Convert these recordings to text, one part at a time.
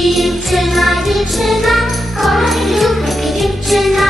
Дівчина, дівчина, кохай любить дівчина.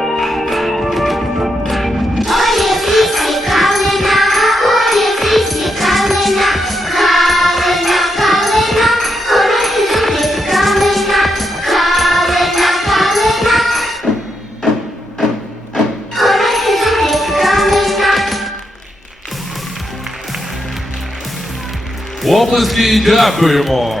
Оплески і дякуємо!